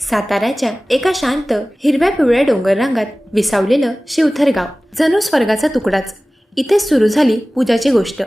साताऱ्याच्या एका शांत हिरव्या पिवळ्या डोंगर रांगात विसावलेलं शिवथर गाव. जणू स्वर्गाचा तुकडाच. इथे सुरू झाली पूजाची गोष्ट.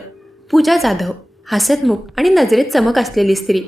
पूजा जाधव. हसतमुख आणि नजरेत चमक असलेली स्त्री.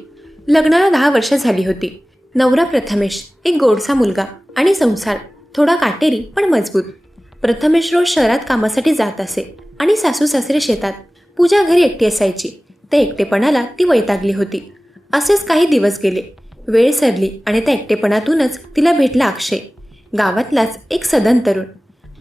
लग्नाला दहा वर्ष झाली होती. नवरा प्रथमेश एक गोडसा मुलगा आणि संसार. थोडा काटेरी पण मजबूत. प्रथमेश रोज शहरात कामासाठी जात असे आणि सासू सासरे शेतात. पूजा घरी एकटी असायची. त्या एकटेपणाला ती वैतागली होती. असेच काही दिवस गेले. वेळ सरली आणि त्या एकटेपणातूनच तिला भेटला अक्षय. गावातलाच एक सदन तरुण.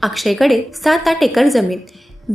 अक्षयकडे सात आठ एकर जमीन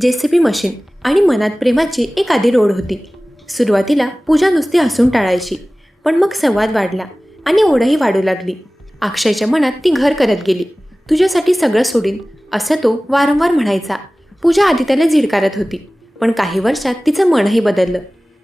जेसीबी मशीन आणि मनात प्रेमाची एक आधी रोड होती. सुरुवातीला पूजा नुसती हसून टाळायची पण मग संवाद वाढला आणि ओढही वाढू लागली. अक्षयच्या मनात ती घर करत गेली. तुझ्यासाठी सगळं सोडीन असं तो वारंवार म्हणायचा. पूजा आधी त्याला झिडकारत होती पण काही वर्षात तिचं मनही बदललं.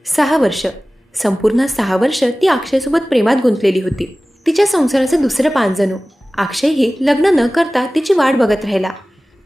सहा वर्ष. संपूर्ण सहा वर्ष ती अक्षयसोबत प्रेमात गुंतलेली होती. तिच्या संसाराचं दुसरं पानजणू अक्षयही लग्न न करता तिची वाट बघत राहिला.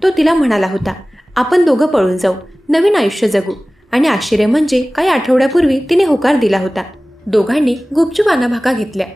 तो तिला म्हणाला होता आपण दोघं पळून जाऊ. नवीन आयुष्य जगू. आणि आश्चर्य म्हणजे काही आठवड्यापूर्वी तिने होकार दिला होता. दोघांनी गुपचूप अनाभाका घेतल्या.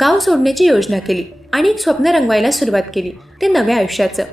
गाव सोडण्याची योजना केली आणि एक स्वप्न रंगवायला सुरुवात केली ते नव्या आयुष्याचं.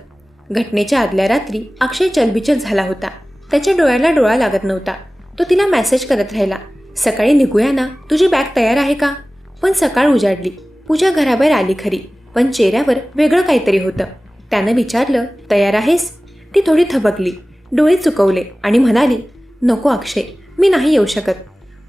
घटनेच्या आदल्या रात्री अक्षय चलबिचल झाला होता. त्याच्या डोळ्याला डोळा लागत नव्हता. तो तिला मेसेज करत राहिला सकाळी निघूया ना? तुझी बॅग तयार आहे का? पण सकाळ उजाडली. पूजा घराबाहेर आली खरी. पण चेहऱ्यावर वेगळं काहीतरी होतं. त्यानं विचारलं तयार आहेस? ती थोडी थबकली. डोळे चुकवले आणि म्हणाली नको अक्षय मी नाही येऊ शकत.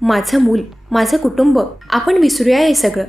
माझं मूल माझं कुटुंब आपण विसरूया हे सगळं.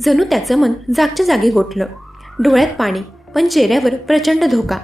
जणू त्याचं मन जागच्या जागी गोठलं. डोळ्यात पाणी पण चेहऱ्यावर प्रचंड धोका.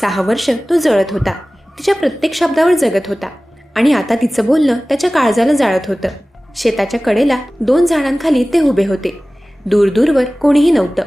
सहा वर्ष तो जळत होता. तिच्या प्रत्येक शब्दावर जगत होता. आणि आता तिचं बोलणं त्याच्या काळजाला जाळत होतं. शेताच्या कडेला दोन झाडांखाली ते उभे होते. दूर दूरवर कोणीही नव्हतं.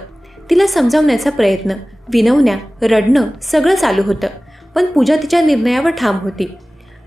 तिला समजावण्याचा प्रयत्न विनवण्या रडणं सगळं चालू होतं पण पूजा तिच्या निर्णयावर ठाम होती.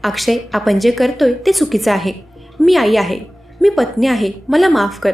अक्षय आपण जे करतोय ते चुकीचं आहे. मी आई आहे. मी पत्नी आहे. मला माफ कर.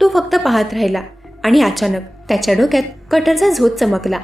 तो फक्त पाहत राहिला आणि अचानक त्याच्या डोक्यात कटरचा झोत चमकला.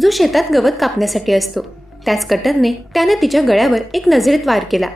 जो शेतात गवत कापण्यासाठी असतो. त्याच कटरने त्यानं तिच्या गळ्यावर एक नजरेत वार केला.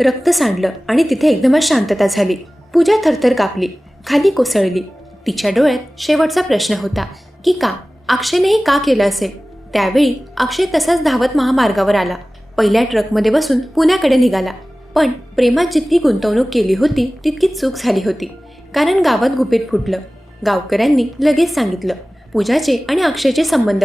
रक्त सांडलं आणि तिथे एकदमच शांतता झाली. पूजा थरथर कापली खाली कोसळली. तिच्या डोळ्यात शेवटचा प्रश्न होता की का? अक्षयनेही का केलं असेल? त्यावेळी अक्षय तसाच धावत महामार्गावर आला. पहिल्या ट्रकमध्ये बसून पुण्याकडे निघाला. पण प्रेमात जितकी गुंतवणूक केली होती तितकी चूक झाली होती. कारण गावात गुपित फुटलं. गावकऱ्यांनी लगेच सांगितलं पूजाचे आणि अक्षयचे संबंध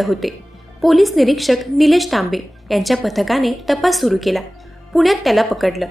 होते. पोलीस निरीक्षक निलेश तांबे यांच्या पथकाने तपास सुरू केला. पुण्यात त्याला पकडलं.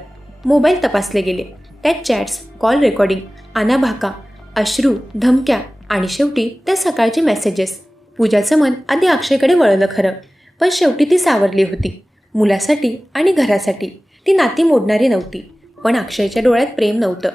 मोबाईल तपासले गेले. त्यात चॅट्स कॉल रेकॉर्डिंग आनाभाका अश्रू धमक्या आणि शेवटी त्या सकाळचे मेसेजेस. पूजाचं मन आधी अक्षयकडे वळलं खरं पण शेवटी ती सावरली होती. मुलासाठी आणि घरासाठी. ती नाती मोडणारी नव्हती पण अक्षयच्या डोळ्यात प्रेम नव्हतं.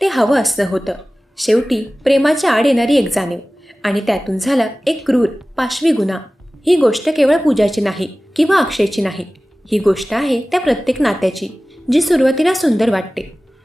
ते हवं असणं होतं. शेवटी प्रेमाच्या आड येणारी एक जाणीव आणि त्यातून झाला एक क्रूर पाशवी गुन्हा. ही गोष्ट केवळ पूजाची नाही किंवा अक्षयची नाही. ही गोष्ट आहे त्या प्रत्येक नात्याची. जी सुरुवातीला सुंदर वाटते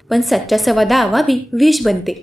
पण सच्चा सवादा आवाबी विष बनते.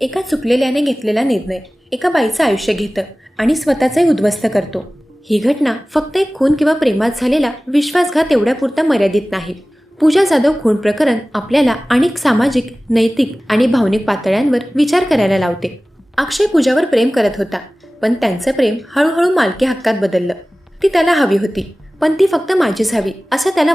एका चुकलेल्याने घेतलेला निर्णय एका बाईचं आयुष्य घेतं आणि स्वतःचंही उद्ध्वस्त करतो. ही घटना फक्त एक खून किंवा प्रेमात झालेला विश्वासघात एवढ्यापुरता मर्यादित नाही. पूजा जाधव खून प्रकरण आपल्याला अनेक सामाजिक नैतिक आणि भावनिक पातळ्यांवर विचार करायला लावते. अक्षय पूजावर प्रेम करत होता पण त्यांचं प्रेम हळूहळू मालकी हक्कात बदललं. ती त्याला हवी होती पण ती फक्त माझीच हवी असं त्याला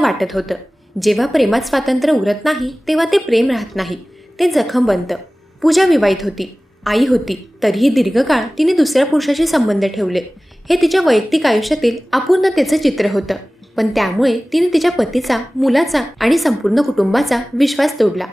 वाटत होतं. जेव्हा प्रेमात स्वातंत्र्य उरत नाही तेव्हा ते प्रेम राहत नाही. ते जखम बनतं. पूजा विवाहित होती. आई होती. तरीही दीर्घकाळ तिने दुसऱ्या पुरुषाशी संबंध ठेवले. हे तिच्या वैयक्तिक आयुष्यातील अपूर्णतेचं चित्र होतं. पण त्यामुळे तिने तिच्या पतीचा मुलाचा आणि संपूर्ण कुटुंबाचा विश्वास तोडला.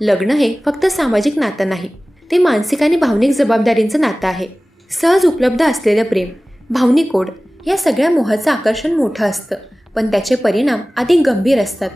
लग्न हे फक्त सामाजिक नातं नाही ते मानसिक आणि भावनिक जबाबदारींचं नातं आहे. सहज उपलब्ध असलेलं प्रेम भावनिक ओढ या सगळ्या मोहाचं आकर्षण मोठं असतं. पण त्याचे परिणाम अधिक गंभीर असतात.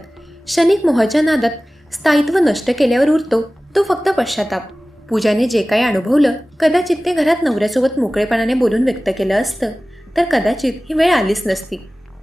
क्षणिक मोहाच्या नादात स्थायित्व नष्ट केल्यावर उरतो तो फक्त पश्चाताप. पूजाने जे काही अनुभवलं कदाचित ते घरात नवऱ्यासोबत मोकळेपणाने बोलून व्यक्त केलं असतं तर कदाचित ही वेळ आलीच नसती.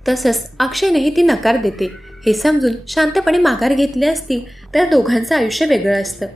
तसंच अक्षयनेही ती नकार देते. हे समजून शांतपणे माघार घेतली असती तर दोघांचं आयुष्य वेगळं असतं.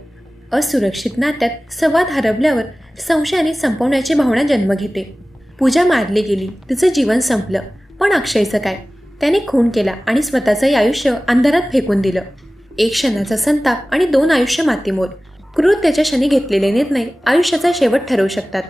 असुरक्षित नात्यात संवाद हरवल्यावर संशयाने संपवण्याची भावना जन्म घेते. पूजा मारली गेली तिचं जीवन संपलं. पण अक्षयचं काय? त्याने खून केला आणि स्वतःचंही आयुष्य अंधारात फेकून दिलं. एक क्षणाचा संताप आणि दोन आयुष्य मातीमोल. क्रूर त्याच्या क्षणी घेतलेले निर्णय आयुष्याचा शेवट ठरवू शकतात.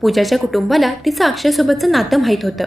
पूजाच्या कुटुंबाला तिचं अक्षयसोबतचं नातं माहीत होतं.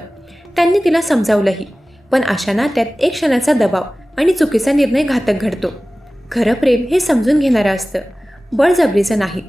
त्यांनी तिला समजावलंही. पण अशा नात्यात एक क्षणाचा दबाव आणि चुकीचा निर्णय घातक घडतो. खरं प्रेम हे समजून घेणारं असतं. बळजबरीचं नाही.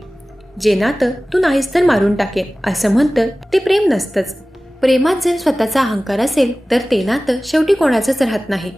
जे नातं तू नाहीस तर मारून टाकेन असं म्हणतं ते प्रेम नसतंच. प्रेमात जर स्वतःचा अहंकार असेल तर ते नातं शेवटी कोणाचंच राहत नाही.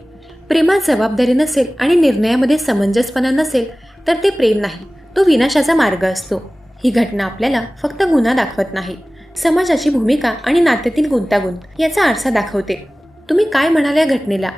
प्रेमात जबाबदारी नसेल आणि निर्णयामध्ये समंजसपणा नसेल तर ते प्रेम नाही. तो विनाशाचा मार्ग असतो. ही घटना आपल्याला फक्त गुन्हा दाखवत नाही. समाजाची भूमिका आणि नात्यातील गुंतागुंत याचा आरसा दाखवते. तुम्ही काय म्हणाल या घटनेला?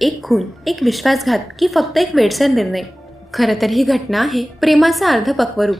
एक खून एक विश्वासघात की फक्त एक वेडसर निर्णय? खरं तर ही घटना आहे प्रेमाचा अर्धपक्वरूप.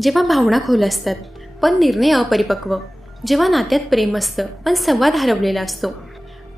जेव्हा भावना खोल असतात पण निर्णय अपरिपक्व. जेव्हा नात्यात प्रेम असतं पण संवाद हरवलेला असतो.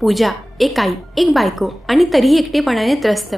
पूजा एक आई एक बायको आणि तरीही एकटेपणाने त्रस्त.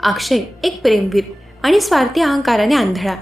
अक्षय एक प्रेमवीर आणि स्वार्थी अहंकाराने आंधळा.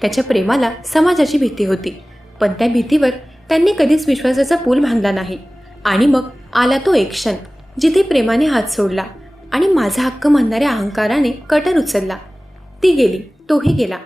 त्याच्या प्रेमाला समाजाची भीती होती पण त्या भीतीवर त्यांनी कधीच विश्वासाचा पूल बांधला नाही. आणि मग आला तो एक क्षण जिथे प्रेमाने हात सोडला आणि माझा हक्क म्हणणाऱ्या अहंकाराने कटर उचलला. ती गेली तोही गेला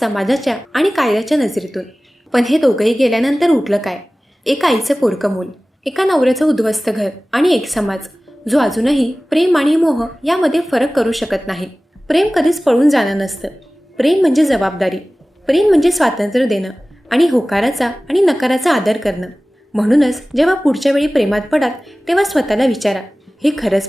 समाजाच्या आणि कायद्याच्या नजरेतून. पण हे दोघंही गेल्यानंतर उठलं काय? एक आईचं पोरकं मूल एका नवऱ्याचं उद्ध्वस्त घर आणि एक समाज जो अजूनही प्रेम आणि मोह यामध्ये फरक करू शकत नाही. प्रेम कधीच पळून जाणं नसतं. प्रेम म्हणजे जबाबदारी. प्रेम म्हणजे स्वातंत्र्य देणं आणि होकाराचा आणि नकाराचा आदर करणं. म्हणूनच जेव्हा पुढच्या वेळी प्रेमात पडाल तेव्हा स्वतःला विचारा हे खरंच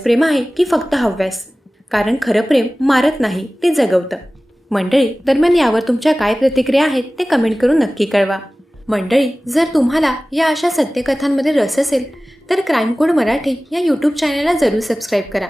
प्रेम आहे की फक्त हव्यास? कारण खरं प्रेम मारत नाही ते जगवतं. मंडळी दरम्यान यावर तुमच्या काय प्रतिक्रिया आहेत ते कमेंट करून नक्की कळवा. मंडळी जर तुम्हाला या अशा सत्यकथांमध्ये रस असेल तर क्राईम कोड मराठी या यूट्यूब चॅनलला जरूर सबस्क्राईब करा.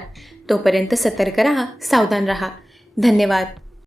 तोपर्यंत सतर्क राहा सावधान राहा. धन्यवाद.